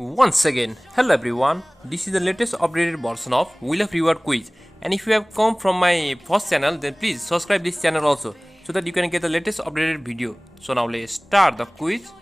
Once again, hello everyone, this is the latest updated version of Wheel of Reward quiz and if you have come from my first channel then please subscribe this channel also so that you can get the latest updated video. So now let's start the quiz.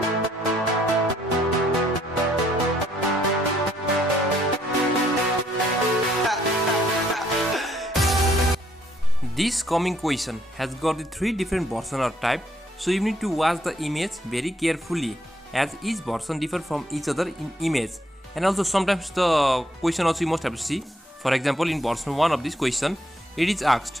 This coming question has got the three different version or type so you need to watch the image very carefully as each version differ from each other in image. And also sometimes the question also you must have to see. For example in version 1 of this question it is asked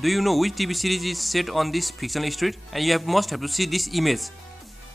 do you know which TV series is set on this fictional street? And you have must have to see this image.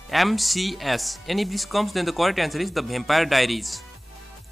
MCS and if this comes then the correct answer is the Vampire Diaries.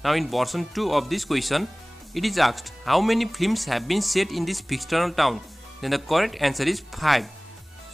Now in version 2 of this question, it is asked how many films have been set in this fictional town. Then the correct answer is 5.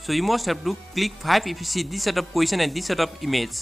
So you must have to click 5 if you see this set of question and this set of image.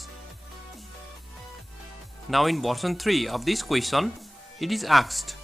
Now in version 3 of this question, it is asked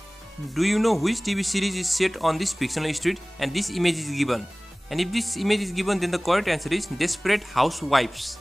do you know which TV series is set on this fictional street and this image is given. And if this image is given then the correct answer is Desperate Housewives.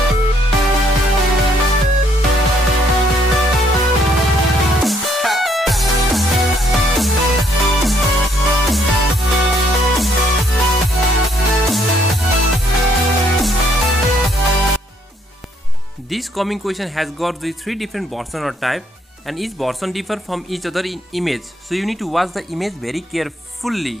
This coming question has got the three different version or type and each version differ from each other in image. So you need to watch the image very carefully.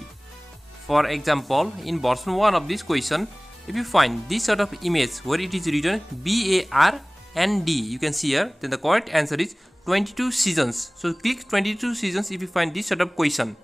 For example, in version 1 of this question, if you find this sort of image where it is written BAR and D, you can see here, then the correct answer is 22 seasons. So click 22 seasons if you find this sort of question.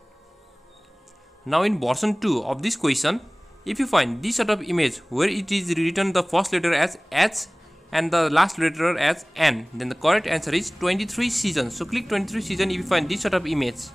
Now in version 2 of this question, if you find this sort of image where it is written the first letter as H and the last letter as N, then the correct answer is 23 seasons. So click 23 season if you find this sort of image.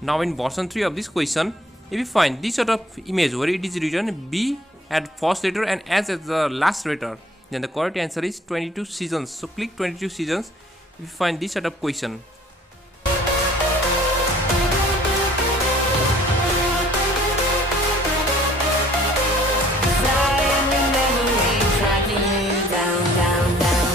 Now in version 3 of this question, if you find this sort of image where it is written B at first letter and S as the last letter, then the correct answer is 22 seasons. So click 22 seasons if you find this sort of question.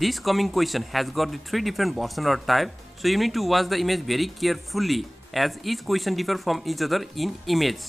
This coming question has got the three different version or type, so you need to watch the image very carefully as each question differ from each other in image.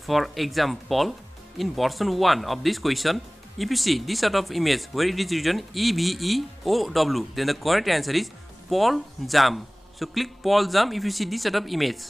For example, in version 1 of this question, if you see this sort of image where it is written E-V-E-O-W, then the correct answer is Pearl Jam. So click Pearl Jam if you see this sort of image.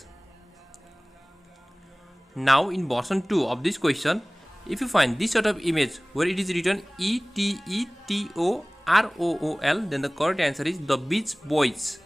Now in version 2 of this question, if you find this sort of image where it is written E-T-E-T-O R O O L, then the correct answer is the Beach Boys.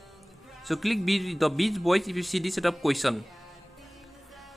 So click the Beach Boys if you see this sort of question.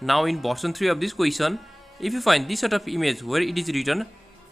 Now in version 3 of this question, if you find this sort of image where it is written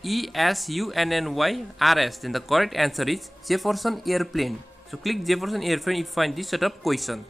E S U N N Y R S, then the correct answer is Jefferson Airplane. So click Jefferson Airplane if you find this sort of question.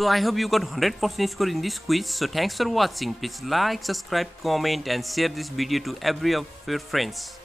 So I hope you got 100% score in this quiz. So thanks for watching. Please like, subscribe, comment and share this video to every of your friends.